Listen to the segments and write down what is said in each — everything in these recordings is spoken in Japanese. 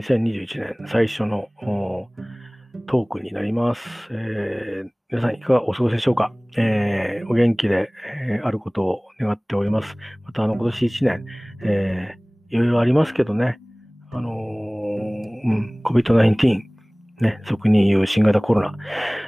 2021年最初のトークになります。えー、皆さんいかがお過ごしでしょうか、えー、お元気で、えー、あることを願っております。また、あの、今年1年、えー、いろいろありますけどね、あのー、うん、COVID-19、ね、俗に言う新型コロナ、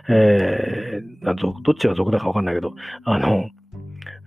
えー、どっちが俗だかわかんないけど、あの、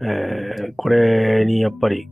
えー、これにやっぱり、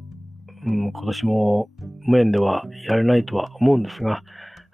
うん、今年も無縁ではやれないとは思うんですが、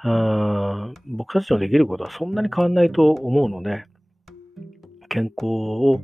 あ僕たちのできることはそんなに変わらないと思うので、健康を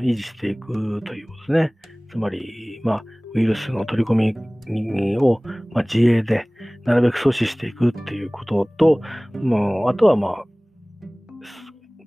維持していくということですね。つまり、まあ、ウイルスの取り込みを、まあ、自衛でなるべく阻止していくっていうことと、もうあとはまあ、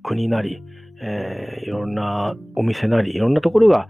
国なり、えー、いろんなお店なり、いろんなところが、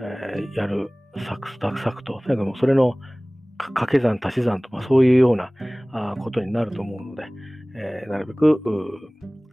えー、やるサクサクサクと、とにかくそれの掛け算、足し算とかそういうようなあことになると思うので、えー、なるべく、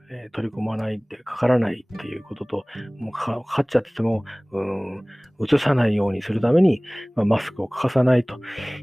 えー、取り込まないでかからないっていうことと、もうかかっちゃってても、うん、移さないようにするために、まあ、マスクを欠かさないと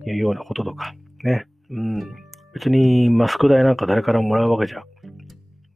いうようなこととか、ね。うん、別にマスク代なんか誰からももらうわけじゃ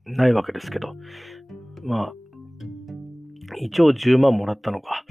ないわけですけど、まあ、一応10万もらったのか。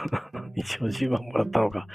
一応10万もらったのか。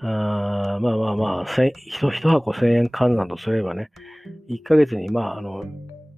あまあまあまあ、一箱1000円換算とすればね、1ヶ月に、まあ、あの、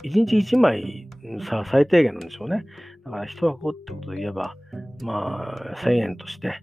1日1枚さ、最低限なんでしょうね。だから1箱ってことで言えば、まあ、1000円として、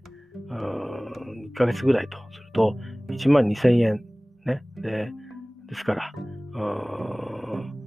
うん、1ヶ月ぐらいとすると、1万2000円ね。で、ですから、うん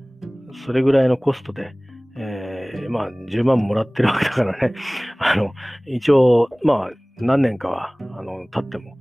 それぐらいのコストで、えー、まあ、10万もらってるわけだからね。あの、一応、まあ、何年かは、あの、経っても、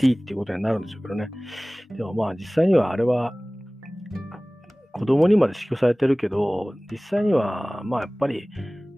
いいっていうことになるんでしょうけどね。でもまあ、実際にはあれは、子供にまで支給されてるけど、実際には、まあ、やっぱり、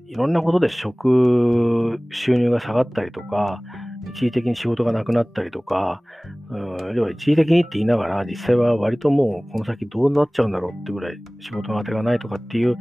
いろんなことで食収入が下がったりとか、一時的に仕事がなくなったりとか、うん、要は一時的にって言いながら、実際は割ともうこの先どうなっちゃうんだろうってぐらい仕事の当てがないとかっていう、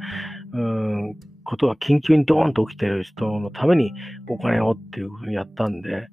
うん、ことが緊急にドーンと起きてる人のためにお金をっていうふうにやったんで、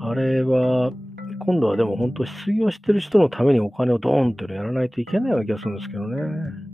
あれは、今度はでも本当失業してる人のためにお金をドーンってやらないといけないような気がするんですけどね。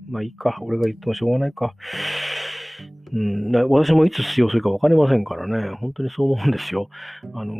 まあいいか。俺が言ってもしょうがないか。うん、私もいつ失業するか分かりませんからね、本当にそう思うんですよ。あの、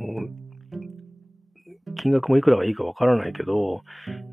金額もいくらがいいか分からないけど、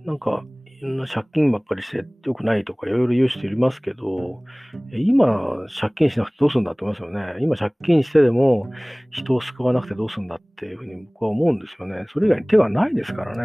なんか、な借金ばっかりして良くないとかいろいろ言う人いますけど、今借金しなくてどうするんだって思いますよね。今借金してでも人を救わなくてどうするんだっていうふうに僕は思うんですよね。それ以外に手がないですからね。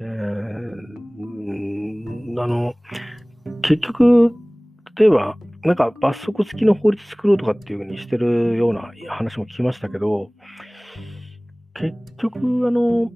えー、あの、結局、例えばなんか罰則付きの法律作ろうとかっていうふうにしてるような話も聞きましたけど、結局、あの、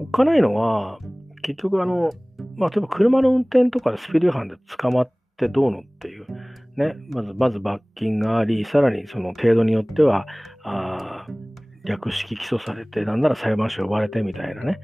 おっかないのは、結局、あの、まあ、例えば車の運転とかでスピード違反で捕まってどうのっていう、ね、まず、まず罰金があり、さらにその程度によっては、あ略式起訴されて、なんなら裁判所呼ばれてみたいなね、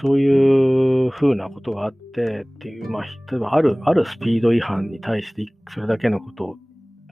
そういうふうなことがあってっていう、まあ、例えばある、あるスピード違反に対してそれだけのことを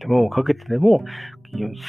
手間をかけてでも、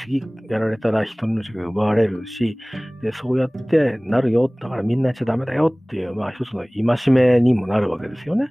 次やられたら人の命が奪われるし、でそうやってなるよ、だからみんなやっちゃダメだよっていう、まあ一つの戒めにもなるわけですよね。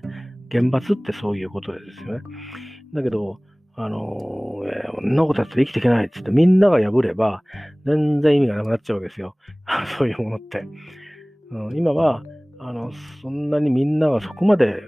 厳罰ってそういうことですよね。だけど、あのえー、こんなことやったら生きていけないっつってみんなが破れば全然意味がなくなっちゃうわけですよ。そういうものって。うん、今は、あの、そんなにみんながそこまで、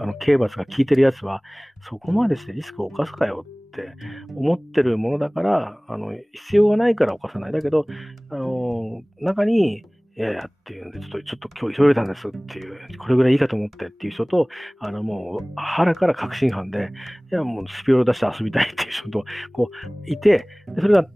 あの刑罰が効いてるやつは、そこまでしてリスクを冒すかよって思ってるものだから、あの必要がないから犯さない。だけど、あの中に、いやいやっていうんで、ちょっと、ちょっと今日急いでたんですっていう、これぐらいいいかと思ってっていう人と、あのもう腹から確信犯で、いやもうスピード出して遊びたいっていう人と、こう、いて、それが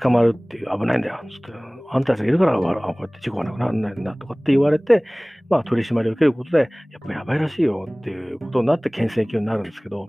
捕まるっていう、危ないんだよ。つって、あんたたちがいるから、こうやって事故がなくならないんだとかって言われて、まあ取り締まりを受けることで、やっぱやばいらしいよっていうことになって牽制級になるんですけど、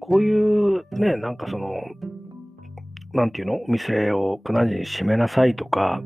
こういうね、なんかその、なんていうの？お店を何時に閉めなさいとか、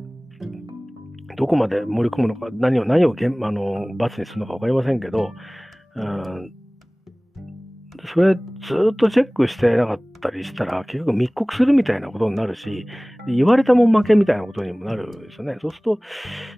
どこまで盛り込むのか、何を、何をあの罰にするのか分かりませんけど、うん、それずっとチェックしてなかったりしたら、結局密告するみたいなことになるし、言われたもん負けみたいなことにもなるんですよね。そうすると、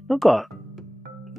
なんか、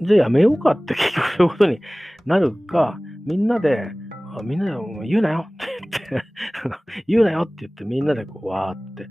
じゃあやめようかって結局そういうことになるか、みんなで、みんなで言うなよって言って 言うなよって言ってみんなでこうわーって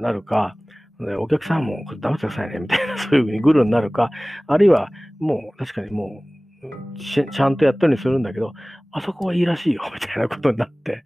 なるか、お客さんも黙ってくださいねみたいなそういうふうにグルになるか、あるいはもう確かにもうちゃんとやったようにするんだけど、あそこはいいらしいよ みたいなことになって、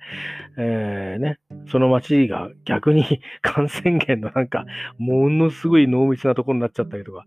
えー、ね、その街が逆に 感染源のなんかものすごい濃密なところになっちゃったりとか、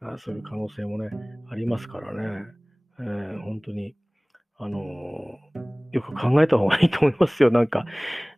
あそういう可能性もね、ありますからね、えー、本当にあのー、よく考えた方がいいと思いますよ。なんか、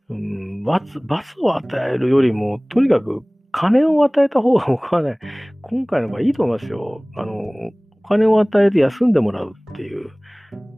うん、罰、罰を与えるよりも、とにかく金を与えた方が僕はね、今回の方がいいと思いますよ。あの、お金を与えて休んでもらうっていう。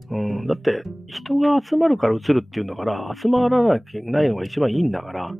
うん、だって、人が集まるから移るっていうんだから、集まらなきゃないのが一番いいんだから、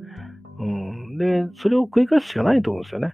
うん、で、それを繰り返すしかないと思うんですよね。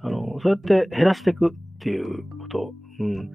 あの、そうやって減らしていくっていうこと。うん、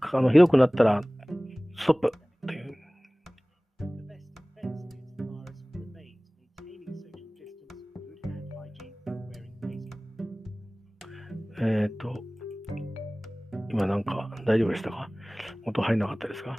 あのひどくなったら、ストップっていう。えっ、ー、と、今なんか大丈夫でしたか？音入んなかったですか？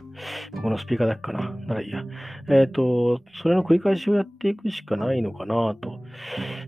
このスピーカーだけかな？ならいいや。えっ、ー、と、それの繰り返しをやっていくしかないのかなと、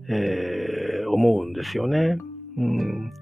えー、思うんですよね。うん。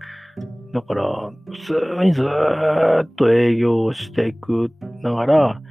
だから、普通にずっと営業していくながら、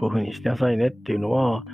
こういうふうにしてなさいねっていうのは、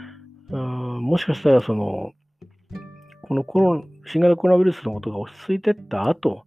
うんもしかしたらその、このコロ新型コロナウイルスのことが落ち着いてった後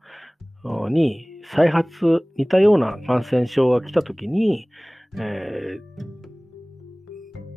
に再発、似たような感染症が来た時に、え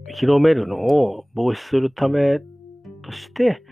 ー、広めるのを防止するためとして、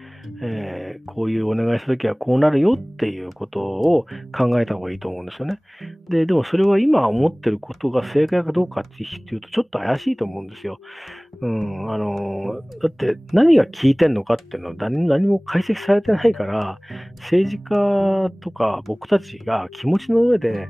えー、こういうお願いしたときはこうなるよっていうことを考えた方がいいと思うんですよね。で、でもそれは今思ってることが正解かどうかっていうとちょっと怪しいと思うんですよ。うん、あの、だって何が効いてんのかっていうのは何何も解析されてないから、政治家とか僕たちが気持ちの上で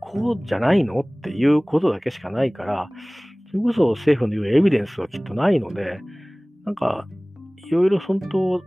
こうじゃないのっていうことだけしかないから、それこそ政府の言うエビデンスはきっとないので、なんか、いろいろ本当、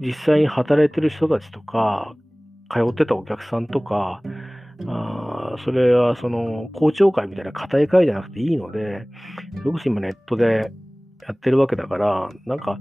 実際に働いてる人たちとか、通ってたお客さんとか、あそれはその公聴会みたいな固い会じゃなくていいので、それこそ今ネットでやってるわけだから、なんか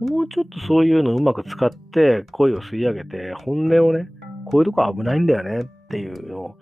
もうちょっとそういうのをうまく使って声を吸い上げて、本音をね、こういうとこ危ないんだよねっていうのを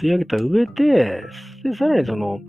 吸い上げた上で、でさらにその、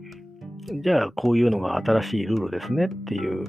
じゃあこういうのが新しいルールですねっていう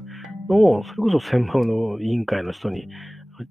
のを、それこそ専門の委員会の人に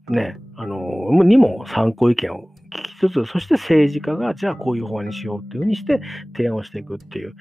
ね、あの、にも参考意見を聞きつつ、そして政治家が、じゃあこういう法案にしようっていうふうにして提案をしていくっていう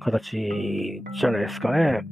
形じゃないですかね。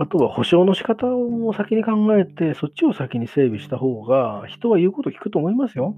あとは保証の仕方を先に考えて、そっちを先に整備した方が、人は言うこと聞くと思いますよ。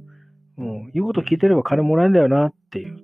うん、言うこと聞いてれば金もらえるんだよなっていう。っ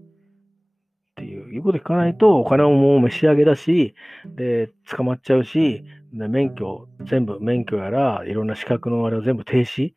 ていう、言うこと聞かないとお金ももう召し上げだし、で、捕まっちゃうし、で免許、全部、免許やら、いろんな資格のあれを全部停止、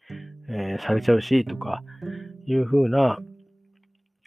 えー、されちゃうし、とか、いうふうな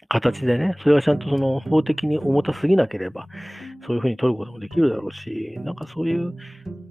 形でね、それはちゃんとその法的に重たすぎなければ、そういうふうに取ることもできるだろうし、なんかそういう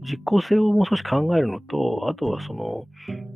実効性をもう少し考えるのと、あとはその、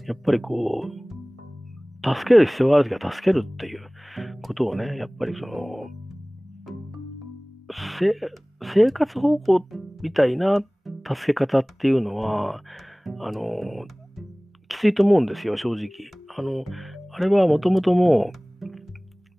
やっぱりこう、助ける必要があるときは助けるっていうことをね、やっぱりその、生活方法みたいな助け方っていうのは、あの、きついと思うんですよ、正直。あの、あれはもともとも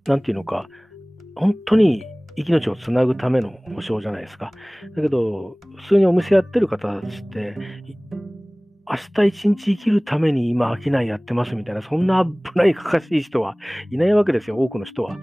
う、なんていうのか、本当に命をつなぐための保証じゃないですか。だけど、普通にお店やってる方たちって、明日一日生きるために今商いやってますみたいな、そんな危ないかかしい人はいないわけですよ、多くの人は。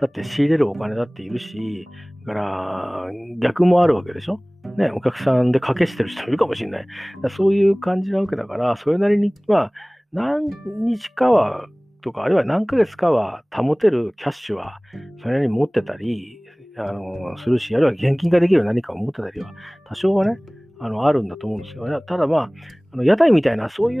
だって仕入れるお金だっているし、だから逆もあるわけでしょ？ね、お客さんで賭けしてる人もいるかもしれない。そういう感じなわけだから、それなりに、まあ、何日かは、とか、あるいは何ヶ月かは保てるキャッシュは、それなりに持ってたり、あの、するし、あるいは現金化できる何かを持ってたりは、多少はね、あの、あるんだと思うんですよ。ただまあ、あの屋台みたいな、そういう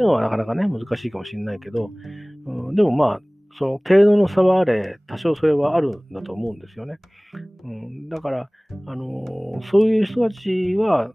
のはなかなかね、難しいかもしれないけど、うん、でもまあ、その程度の差はあれ、多少それはあるんだと思うんですよね。うん、だから、あの、そういう人たちは、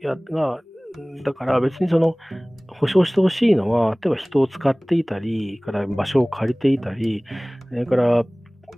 やが、だから別にその、保証してほしいのは、例えば人を使っていたり、から場所を借りていたり、それから、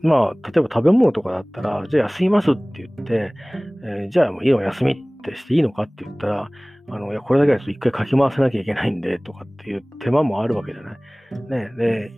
まあ、例えば食べ物とかだったら、じゃあ休みますって言って、えー、じゃあもういいの休みってしていいのかって言ったら、あの、いや、これだけだと一回かき回さなきゃいけないんで、とかっていう手間もあるわけじゃない。ね。で、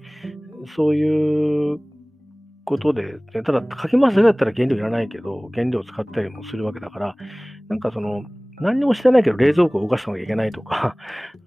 そういうことで、ただ、かき回すだけだったら原料いらないけど、原料を使ったりもするわけだから、なんかその、何にもしてないけど冷蔵庫を動かさなきゃいけないとか、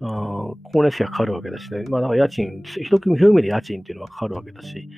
光熱費がかかるわけだしね、まあ、だから家賃、一組一組で家賃っていうのはかかるわけだし、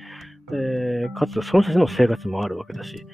でかつその人たちの生活もあるわけだし、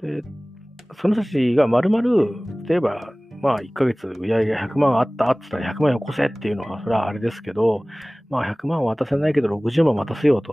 でその人たちがまるまる、例えば、まあ、1ヶ月売り上げが100万あったって言ったら100万よこせっていうのは、それはあれですけど、まあ、100万渡せないけど60万渡せようと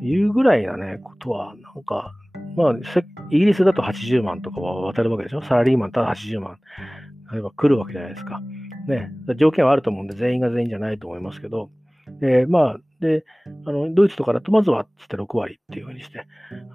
いうぐらいなね、ことは、なんか、まあ、イギリスだと80万とかは渡るわけでしょ？サラリーマンただ80万、例えば来るわけじゃないですか。ね、条件はあると思うんで、全員が全員じゃないと思いますけど、で、まあ、で、あの、ドイツとかだと、まずは、つって6割っていうふうにして、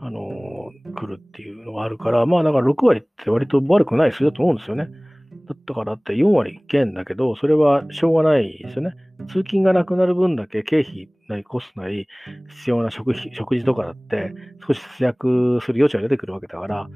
あのー、来るっていうのがあるから、まあ、だから6割って割と悪くない数字だと思うんですよね。だったからって4割減だけど、それはしょうがないですよね。通勤がなくなる分だけ経費なりコストなり必要な食費食事とかだって少し節約する余地が出てくるわけだから、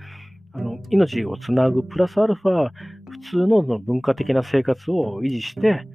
あの命をつなぐプラスアルファ普通のの文化的な生活を維持して、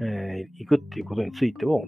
えー、行くっていうことについてを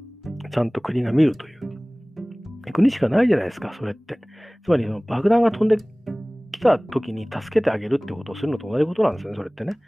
ちゃんと国が見るという。国しかないじゃないですか、それって。つまり爆弾が飛んで来た時に助けてあげるってことをするのと同じことなんですよね、それってね。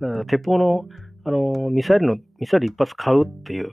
だから鉄砲のあのミサイルのミサイル一発買うっていう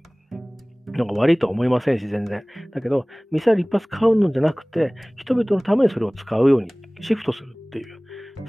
のが悪いとは思いませんし、全然。だけど、ミサイル一発買うのじゃなくて、人々のためにそれを使うようにシフトするっていう、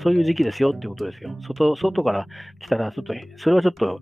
そういう時期ですよっていうことですよ。外外から来たら、ちょっと、それはちょっと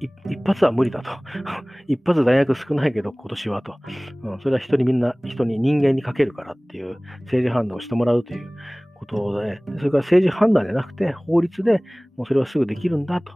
一発は無理だと。一発弾薬少ないけど今年はと。うん、それは人にみんな、人に人間にかけるからっていう政治判断をしてもらうということで、それから政治判断じゃなくて法律でもうそれはすぐできるんだと。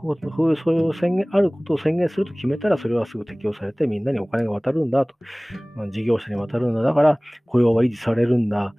こうそういうそういう宣言、あることを宣言すると決めたらそれはすぐ適用されてみんなにお金が渡るんだと。事業者に渡るんだ。だから雇用は維持されるんだ。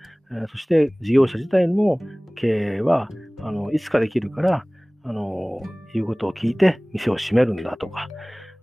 そして事業者自体の経営はあのいつかできるから、あの、言うことを聞いて店を閉めるんだとか、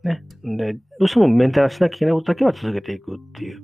ね。で、どうしてもメンテナンスしなきゃいけないことだけは続けていくっていう。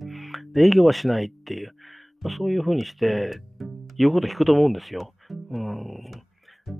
営業はしないっていう。そういうふうにして、言うこと聞くと思うんですよ。うん。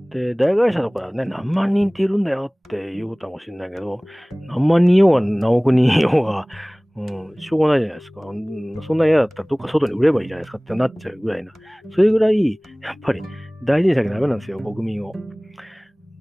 で、大会社とかはね、何万人っているんだよっていうことかもしれないけど、何万人いようが何億人いようが、うん、しょうがないじゃないですか。うん、そんな嫌だったらどっか外に売ればいいじゃないですかってなっちゃうぐらいな。それぐらい、やっぱり大事にしなきゃダメなんですよ、国民を。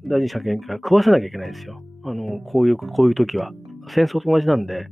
大事にしなきゃいけない。食わせなきゃいけないんですよ。あの、こういう、こういう時は。戦争と同じなんで、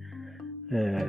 え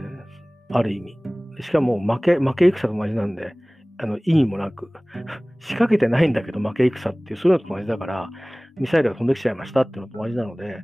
ー、ある意味。しかも負け、負け戦と同じなんで、あの意味もなく、仕掛けてないんだけど負け戦っていう、そういうのと同じだから、ミサイルが飛んできちゃいましたっていうのと同じなので、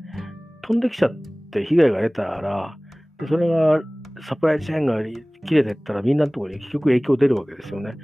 飛んできちゃって被害が出たら、でそれがサプライチェーンが切れてったらみんなのところに結局影響出るわけですよね。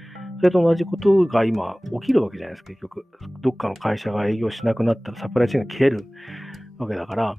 それと同じことが今起きるわけじゃないですか、結局。どっかの会社が営業しなくなったらサプライチェーンが切れるわけだから。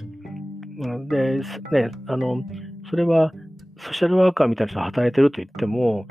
で、ね、あの、それはソーシャルワーカーみたいな人が働いてると言っても、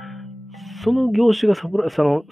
その業種がサプラその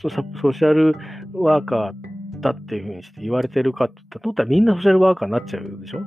ソーシャルワーカーだっていうふうにして言われてるかって言ったら、みんなソーシャルワーカーになっちゃうでしょ？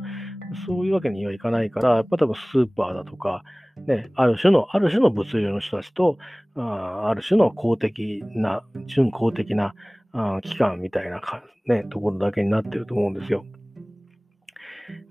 そういうわけにはいかないから、やっぱ多分スーパーだとか、ね、ある種の、ある種の物流の人たちと、あある種の公的な、準公的なあ機関みたいなか、ね、ところだけになってると思うんですよ。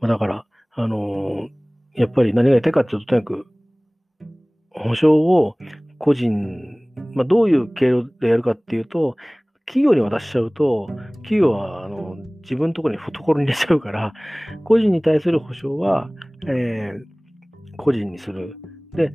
まあ、だから、あのー、やっぱり何が言いたいかっていうと、とにかく、保証を個人、まあ、どういう経路でやるかっていうと、企業に渡しちゃうと、企業はあの自分のところに懐に入れちゃうから、個人に対する保証は、えー、個人にする。で、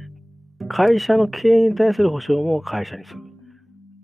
会社の経営に対する保証も会社にする。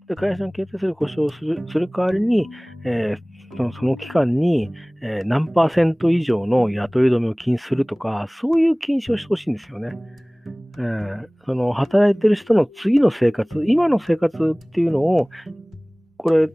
で会社の経営に対する保証をするする代わりに、えー、そのその期間に、えー、何パーセント以上の雇い止めを禁止するとか、そういう禁止をしてほしいんですよね。えー、その働いてる人の次の生活、今の生活っていうのをこれ、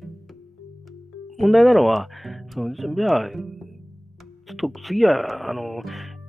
問題なのは、そのじゃあ、ちょっと次は、あの、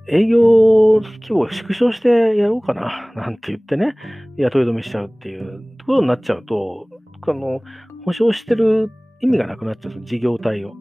営業規模を縮小してやろうかな、なんて言ってね、雇い止めしちゃうっていうところになっちゃうと、あの、保証してる意味がなくなっちゃう、事業体を。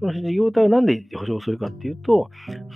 その事業体をなんで保証するかっていうと、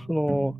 その、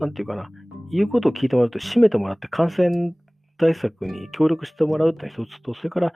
なんていうかな、言うことを聞いてもらうと、閉めてもらって感染対策に協力してもらうって一つと、それから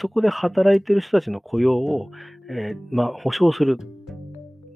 そこで働いてる人たちの雇用を、えー、まあ、保障する。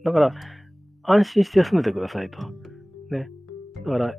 だから、安心して休んでてくださいと。ね。だから、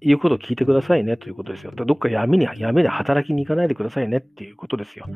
言うことを聞いてくださいねということですよ。どっか闇に、闇で働きに行かないでくださいねっていうことですよ。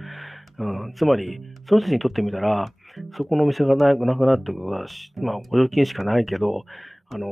うん、つまり、その人たちにとってみたら、そこのお店がなくなってことは、まあ、補助金しかないけど、あのー、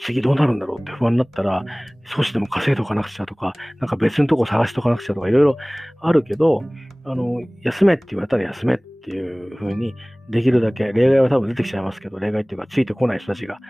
次どうなるんだろうって不安になったら、少しでも稼いとかなくちゃとか、なんか別のとこ探しとかなくちゃとか、いろいろあるけど、あのー、休めって言われたら休めっていうふうに、できるだけ、例外は多分出てきちゃいますけど、例外っていうか、ついてこない人たちが。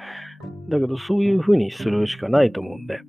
だけど、そういうふうにするしかないと思うんで、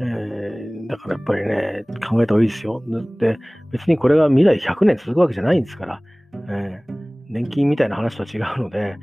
えー、だからやっぱりね、考えた方がいいですよ。で、別にこれが未来100年続くわけじゃないんですから、えー、年金みたいな話とは違うので、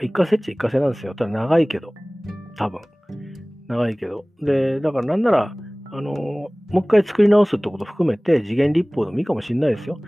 一過性っちゃ一過性なんですよ。ただ長いけど、多分。長いけど。で、だからなんなら、あのー、もう一回作り直すってこと含めて、次元立法でもいいかもしれないですよ。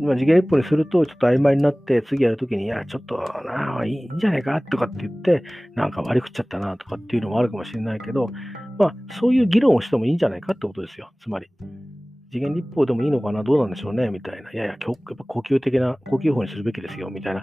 まあ、次元立法にすると、ちょっと曖昧になって、次やるときに、いや、ちょっとなあ、いいんじゃないかとかって言って、なんか割り食っちゃったなとかっていうのもあるかもしれないけど、まあ、そういう議論をしてもいいんじゃないかってことですよ。つまり。次元立法でもいいのかな、どうなんでしょうね、みたいな。いやいや、やっぱ呼吸的な、呼吸法にするべきですよ、みたいな。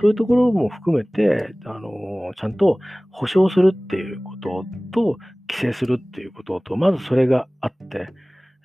そういうところも含めて、あのちゃんと保障するっていうことと、規制するっていうことと、まずそれがあって、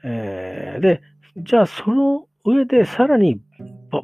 えー、で、じゃあその上でさらに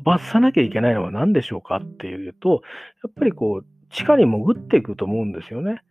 罰さなきゃいけないのは何でしょうかっていうと、やっぱりこう、地下に潜っていくと思うんですよね。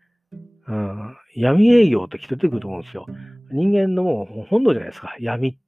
うん、闇営業ってきて出てくると思うんですよ。人間のもう本能じゃないですか。闇、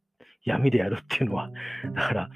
闇でやるっていうのは。だから、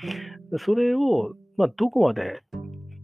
それを、まあ、どこまで、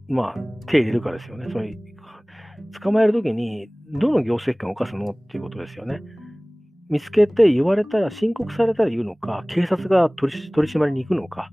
まあ、手入れるかですよね。つまり、捕まえるときに、どの行政機関を犯すのっていうことですよね。見つけて言われたら、申告されたら言うのか、警察が取り取り締まりに行くのか、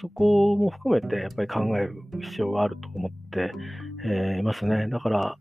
そこも含めてやっぱり考える必要があると思って、えー、いますね。だから、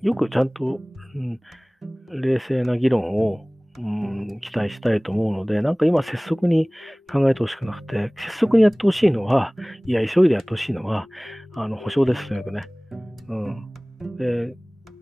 よくちゃんと、うん、冷静な議論を、うん、期待したいと思うので、なんか今、拙速に考えてほしくなくて、拙速にやってほしいのは、いや、急いでやってほしいのは、あの保証です、とにかくね。うん、で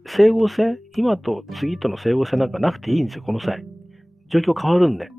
整合性、今と次との整合性なんかなくていいんですよ、この際。状況変わるんで。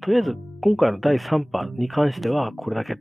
とりあえず、今回の第3波に関しては、これだけ。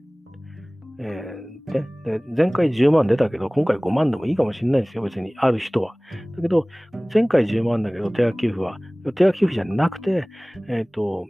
えー、でで前回10万出たけど、今回5万でもいいかもしれないですよ、別に、ある人は。だけど、前回10万だけど、手書給付は、手書給付じゃなくて、えっ、ー、と、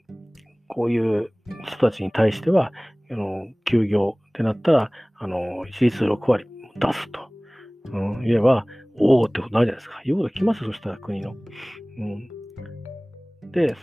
こういう人たちに対しては、あの休業ってなったら、あの、一律6割出すと、うん、言えば、おおってことないじゃないですか。言うこと来ますよそしたら国の。うん、で、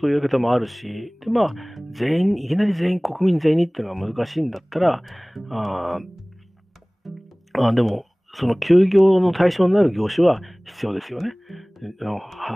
そういうわけでもあるし、で、まあ、全員、いきなり全員、国民全員にっていうのが難しいんだったら、ああでも、その休業の対象になる業種は必要ですよね。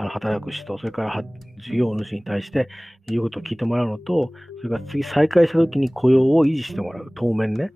働く人、それから事業主に対して言うことを聞いてもらうのと、それから次再開したときに雇用を維持してもらう、当面ね。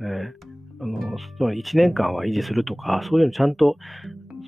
えー、あのつまり1年間は維持するとか、そういうのちゃんと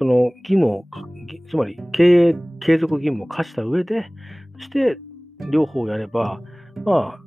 その義務を、つまり経営継続義務を課した上で、して両方やれば、まあ、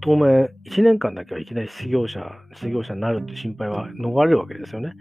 当面1年間だけはいきなり失業者、失業者になるって心配は逃れるわけですよね。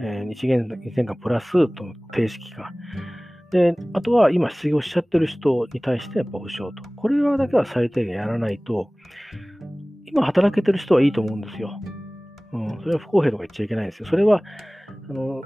えー、1, 年1年間プラスとの停止期間。で、あとは今失業しちゃってる人に対してやっぱ保証と。これはだけは最低限やらないと、今働けてる人はいいと思うんですよ。うん、それは不公平とか言っちゃいけないんですよ。それは、あの、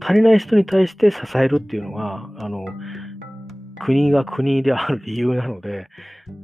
足りない人に対して支えるっていうのが、あの、国が国である理由なので、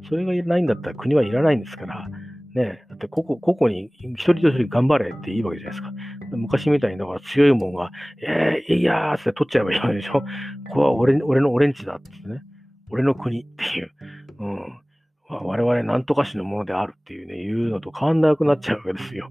それがないんだったら国はいらないんですから、ね、だって個々に一人一人頑張れっていいわけじゃないですか。昔みたいに、だから強いもんが、えー、いやーって取っちゃえばいいわけでしょ。これは俺俺の俺んちだってね。俺の国っていう。うん。我々なんとかしのものであるっていうね、言うのと変わんなくなっちゃうわけですよ。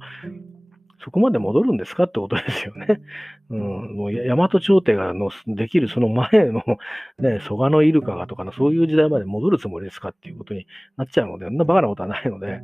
そこまで戻るんですかってことですよね。うん、もう大和朝廷がのできるその前の、ね、蘇我のイルカがとかのそういう時代まで戻るつもりですかっていうことになっちゃうので、そんなバカなことはないので、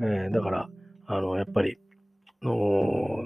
えー、だから、あの、やっぱり、の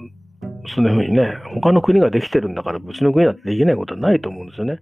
そんな風にね、他の国ができてるんだから、うちの国だってできないことはないと思うんですよね。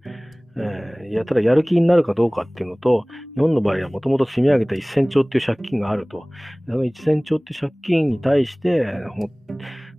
えー、いや、ただやる気になるかどうかっていうのと、日本の場合はもともと積み上げた1000兆っていう借金があると。その1000兆っていう借金に対して、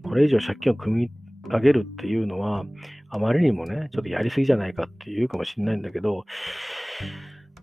これ以上借金を組み上げるっていうのは、あまりにもね、ちょっとやりすぎじゃないかって言うかもしれないんだけど、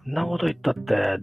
そんなこと言ったって、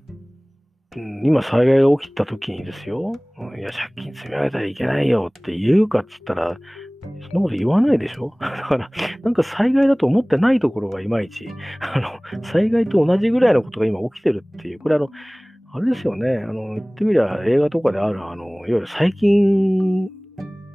今災害が起きた時にですよ、いや、借金積み上げたらいけないよって言うかっつったら、そんなこと言わないでしょ？だから、なんか災害だと思ってないところがいまいち、あの、災害と同じぐらいのことが今起きてるっていう、これあの、あれですよね、あの、言ってみりゃ映画とかである、あの、いわゆる最近、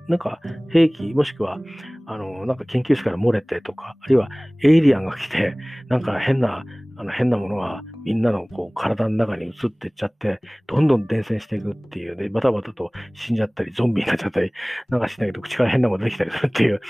なんか兵器、もしくは、あの、なんか研究室から漏れてとか、あるいはエイリアンが来て、なんか変なあの変なものがみんなのこう体の中に移っていっちゃって、どんどん伝染していくっていう、で、バタバタと死んじゃったり、ゾンビになっちゃったり、なんかしないけど、口から変なもの出てきたりするっていう、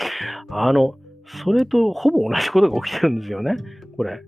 あの、それとほぼ同じことが起きてるんですよね、これ。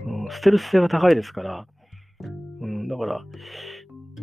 うん、ステルス性が高いですから、うん、だから、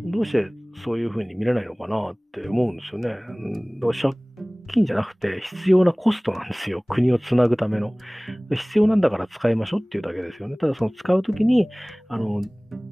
どうしてそういうふうに見れないのかなって思うんですよね。だから借金じゃなくて必要なコストなんですよ。国をつなぐための。必要なんだから使いましょうっていうだけですよね。ただその使うときに、あの、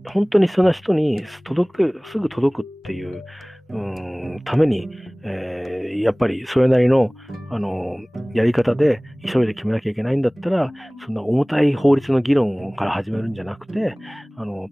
本当に必要な人に届く、すぐ届くっていう、うんために、えー、やっぱりそれなりの、あの、やり方で急いで決めなきゃいけないんだったら、そんな重たい法律の議論から始めるんじゃなくて、あの、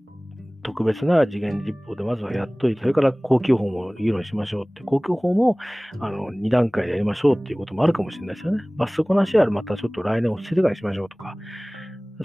特別な次元立法でまずはやっといて、それから公共法も議論しましょうって、公共法もあの2段階でやりましょうっていうこともあるかもしれないですよね。罰則なしやるまたちょっと来年落ち着いてからしましょうとか、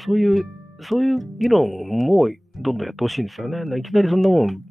そういう、そういう議論もどんどんやってほしいんですよね。いきなりそんなもん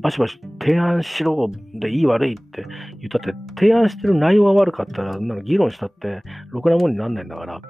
バシバシ提案しろでいい悪いって言ったって、提案してる内容が悪かったら、なんか議論したって、ろくなもんにならないんだから、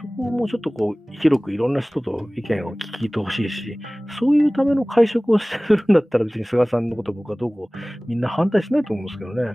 そこをもうちょっとこう、広くいろんな人と意見を聞いてほしいし、そういうための会食をするんだったら別に菅さんのこと僕はどうこう、みんな反対しないと思うんですけどね。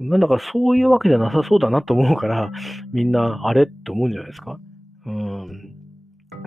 なんだかそういうわけじゃなさそうだなと思うから、みんなあれって思うんじゃないですか。うん。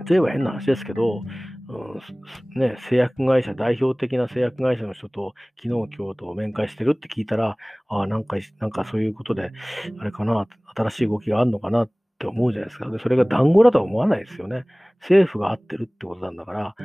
例えば変な話ですけど、うんね、製薬会社、代表的な製薬会社の人と昨日、今日と面会してるって聞いたら、ああ、なんか、なんかそういうことで、あれかな、新しい動きがあるのかなって思うじゃないですか。で、それが団子だとは思わないですよね。政府が合ってるってことなんだから、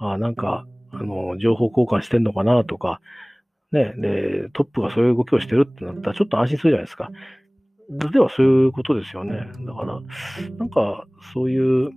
ああ、なんか、あの、情報交換してんのかなとか、ね、で、トップがそういう動きをしてるってなったら、ちょっと安心するじゃないですか。ではそういうことですよね。だから、なんか、そういう、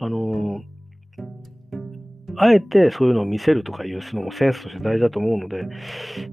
あの、あえてそういうのを見せるとかいうのもセンスとして大事だと思うので、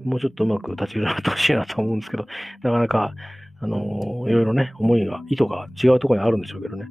もうちょっとうまく立ち振る舞ってほしいなと思うんですけど、なかなか、あのー、いろいろね、思いが、意図が違うところにあるんでしょうけどね。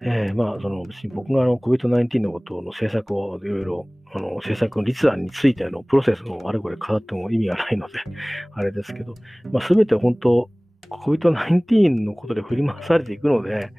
えー、まあ、その別に僕があの COVID-19 のことの政策をいろいろ、あの政策の立案についてのプロセスをあれこれ語っても意味がないので、あれですけど、まあ、全て本当、COVID-19 のことで振り回されていくので、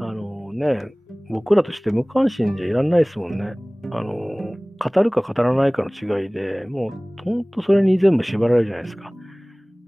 あのね、僕らとして無関心じゃいらんないですもんね。あの、語るか語らないかの違いで、もう、ほんとそれに全部縛られるじゃないですか。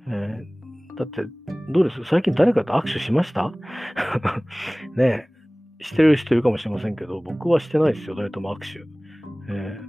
えー、だって、どうです？最近誰かと握手しました？ねしてる人いるかもしれませんけど、僕はしてないですよ、誰とも握手。え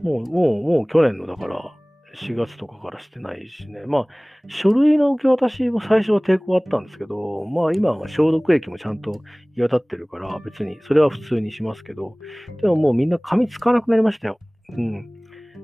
ー、もう、もう、もう去年の、だから、4月とかからしてないしね。まあ、書類の受け渡しも最初は抵抗あったんですけど、まあ今は消毒液もちゃんと行き渡ってるから、別にそれは普通にしますけど、でももうみんな紙使わなくなりましたよ。うん。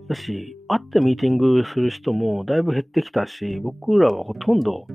だし、会ってミーティングする人もだいぶ減ってきたし、僕らはほとんど、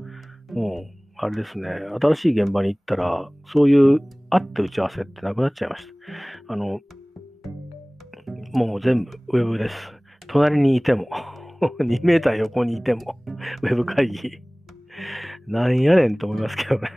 もう、あれですね、新しい現場に行ったら、そういう会って打ち合わせってなくなっちゃいました。あの、もう全部ウェブです。隣にいても 2メーター横にいても、ウェブ会議、なんやねんと思いますけどね。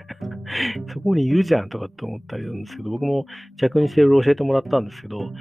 そこにいるじゃんとかって思ったりするんですけど、僕も着任していろいろ教えてもらったんですけど、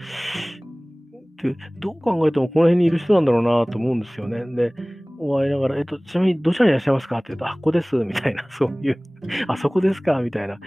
どう考えてもこの辺にいる人なんだろうなと思うんですよね。で、お会いながら、えっと、ちなみにどちらにいらっしゃいますかって言うと、あ、ここです、みたいな、そういうあそこですかみたいな、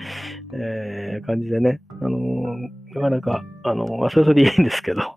えー、感じでね、あのー、なかなか、あのー、それそれでいいんですけど、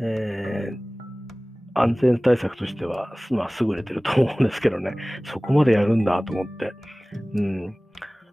えー安全対策としては、まあ、優れてると思うんですけどね、そこまでやるんだと思って、うん、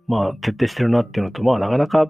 まあ、徹底してるなっていうのと、まあ、なかなか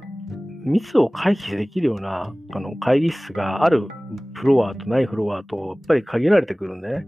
密を回避できるようなあの会議室があるフロアとないフロアと、やっぱり限られてくるんでね、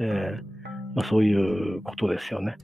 えー、まあ、そういうことですよね。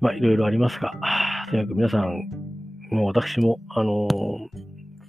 まあ、いろいろありますが、とにかく皆さん、もう私も、あの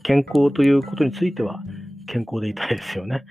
健康ということについては健康でいたいですよね。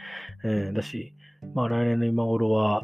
えー、だし、まあ、来年の今頃は、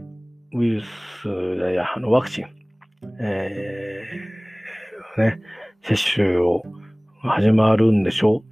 ウイルスやあのワクチン、えね、接種を始まるんでしょ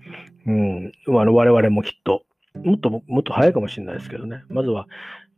う。うん。我々もきっと、もっと、もっと早いかもしれないですけどね。まずは、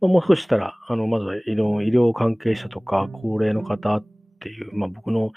まあ、もう少したら、あの、まずは医療医療関係者とか、高齢の方っていう、まあ僕の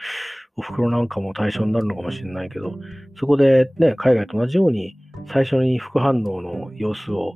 お袋なんかも対象になるのかもしれないけど、そこでね、海外と同じように、最初に副反応の様子を、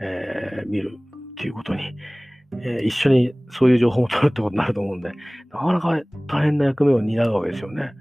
えー、見るっていうことに、えー、一緒にそういう情報を取るってことになると思うんで、なかなか大変な役目を担うわけですよね。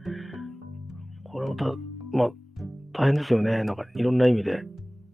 これまた、まあ、大変ですよね。なんかいろんな意味で。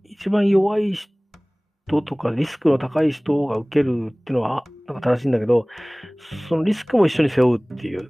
一番弱い人とかリスクの高い人が受けるっていうのはなんか正しいんだけど、そのリスクも一緒に背負うっていう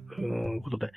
ことで、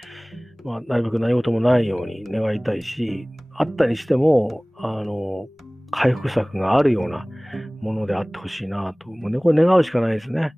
まあ、なるべく何事もないように願いたいし、あったにしても、あの、回復策があるようなものであってほしいなと。もうね、これ願うしかないですね。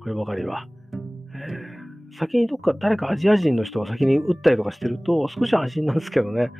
こればかりは。え、先にどっか誰かアジア人の人が先に打ったりとかしてると少し安心なんですけどね。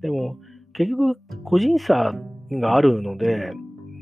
でも、結局個人差があるので、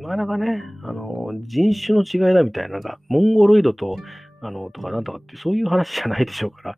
なかなかね、あの、人種の違いだみたいな、なんか、モンゴロイドと、あの、とかなんとかって、そういう話じゃないでしょうから、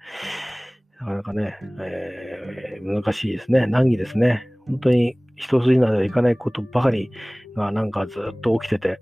なかなかね、えー、難しいですね。難儀ですね。本当に一筋縄ではいかないことばかりがなんかずっと起きてて、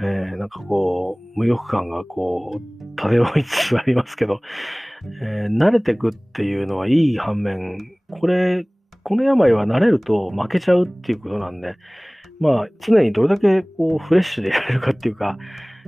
えー、なんかこう、無力感がこう、漂いつつありますけど、えー、慣れてくっていうのはいい反面、これ、この病は慣れると負けちゃうっていうことなんで、まあ、常にどれだけこうフレッシュでいられるかっていうか、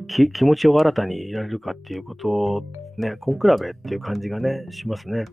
気持ちを新たにいられるかっていうことをね、根比べっていう感じがね、しますね。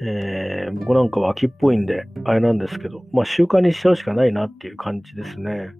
えー、僕なんかは秋っぽいんで、あれなんですけど、まあ習慣にしちゃうしかないなっていう感じですね。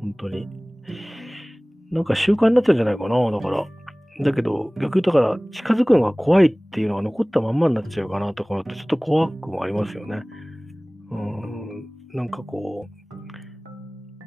本当に。なんか習慣になっちゃうんじゃないかな、だから。だけど、逆にだから近づくのが怖いっていうのが残ったまんまになっちゃうかなとかってちょっと怖くもありますよね。うん、なんかこう、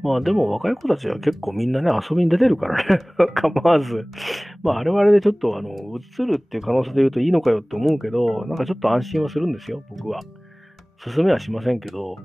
まあでも若い子たちは結構みんなね、遊びに出てるからね 構わず。まああれはあれでちょっとあの、映るっていう可能性で言うといいのかよって思うけど、なんかちょっと安心はするんですよ、僕は。進めはしませんけど、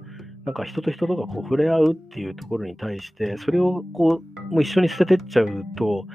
なんか人と人とがこう触れ合うっていうところに対して、それをこう、もう一緒に捨ててっちゃうと、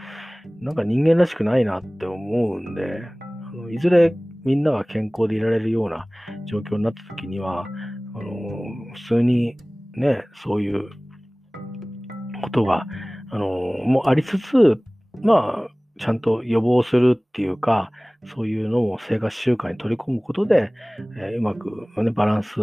なんか人間らしくないなって思うんで、あのいずれみんなが健康でいられるような状況になった時には、あの普通にね、そういうことが、あのもありつつ、まあ、ちゃんと予防するっていうか、そういうのを生活習慣に取り込むことで、えー、うまく、ね、バランス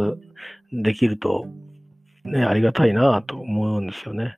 できると、ね、ありがたいなと思うんですよね。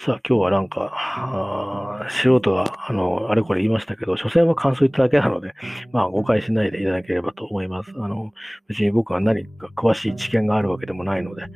さあ、今日はなんか、素人が、あの、あれこれ言いましたけど、所詮は感想言っただけなので、まあ、誤解しないでいただければと思います。あの、別に僕は何か詳しい知見があるわけでもないので、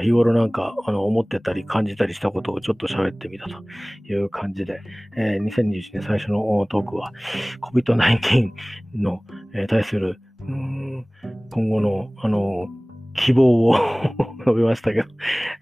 日頃なんかあの思ってたり感じたりしたことをちょっと喋ってみたという感じで、えー、2021年最初のトークは COVID-19 の、えー、対するうん今後のあの希望を 述べましたけど、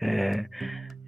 え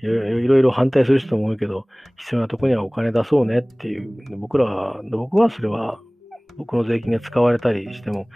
ー、いろいろ反対する人も多いけど、必要なとこにはお金出そうねっていう、僕らは、僕はそれは僕の税金が使われたりしても、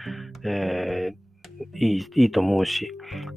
えーいいいいと思うし、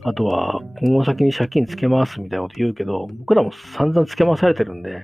あとは今後先に借金つけますみたいなこと言うけど、僕らも散々つけ回されてるんで、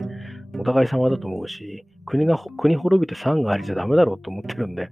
お互い様だと思うし、国が、国滅びて産がありじゃダメだろうと思ってるんで、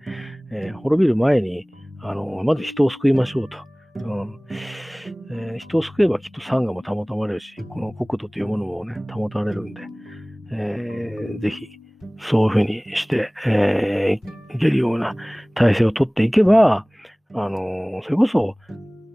えー、滅びる前に、あの、まず人を救いましょうと。うんえー、人を救えばきっと産がも保たれるし、この国土というものもね、保たれるんで、えー、ぜひ、そういうふうにして、えー、いけるような体制を取っていけば、あの、それこそ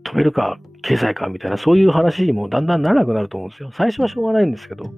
止めるか経済かみたいな、そういう話にもだんだんならなくなると思うんですよ。最初はしょうがないんですけど。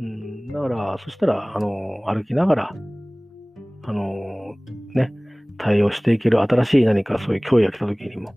うん、だから、そしたら、あの、歩きながら、あの、ね、対応していける新しい何かそういう脅威が来た時にも、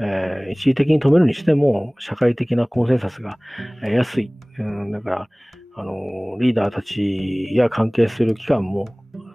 えー、一時的に止めるにしても、社会的なコンセンサスが得やすい。うん、だから、あの、リーダーたちや関係する機関も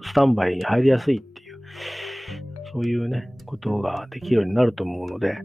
スタンバイに入りやすいっていう、そういうね、ことができるようになると思うので、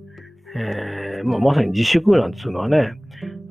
えー、まあ、まさに自粛なんていうのはね、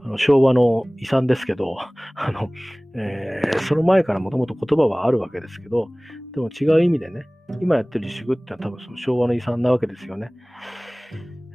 あの昭和の遺産ですけど、あのえー、その前からもともと言葉はあるわけですけど、でも違う意味でね、今やってる自粛ってのは多分その昭和の遺産なわけですよね。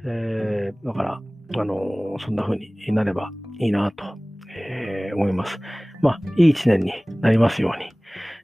えー、だから、あの、そんな風になればいいなと、え、思います。まあ、いい一年になりますように、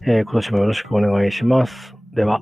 え、今年もよろしくお願いします。では。